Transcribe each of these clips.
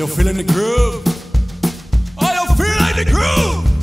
You're feeling the groove. Are you feeling the groove?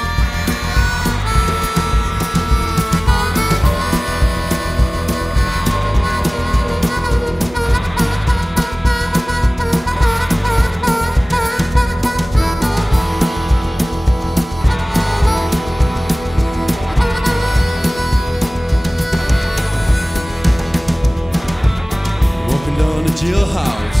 Jailhouse,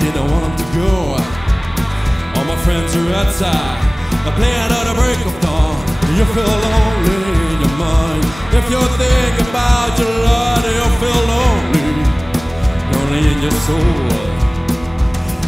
didn't want to go. All my friends are outside, they're playing out the break of dawn. You feel lonely in your mind. If you think about your Lord, you feel lonely, lonely in your soul.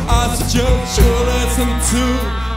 I suggest you listen to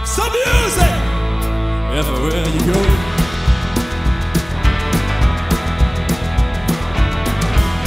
some music everywhere you go.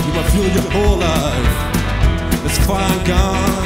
You might feel your whole life is fine gone.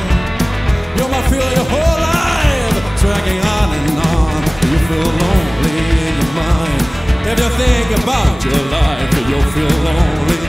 You might feel your whole life dragging on and on. You feel lonely in your mind. If you think about your life, you'll feel lonely.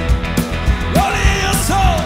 Lonely in your soul.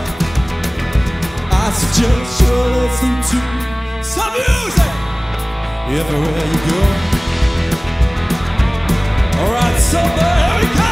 I suggest you listen to some music everywhere you go. Alright, so there we go.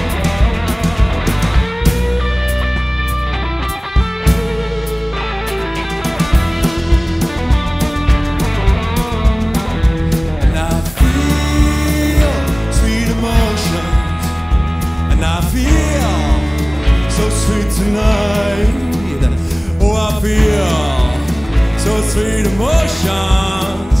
I feel so sweet emotions.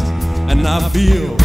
And I feel,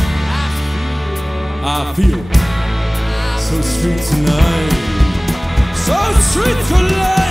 I feel so sweet tonight. So sweet tonight.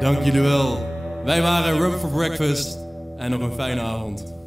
Dank jullie wel. Wij waren Rum for Breakfast en nog een fijne avond.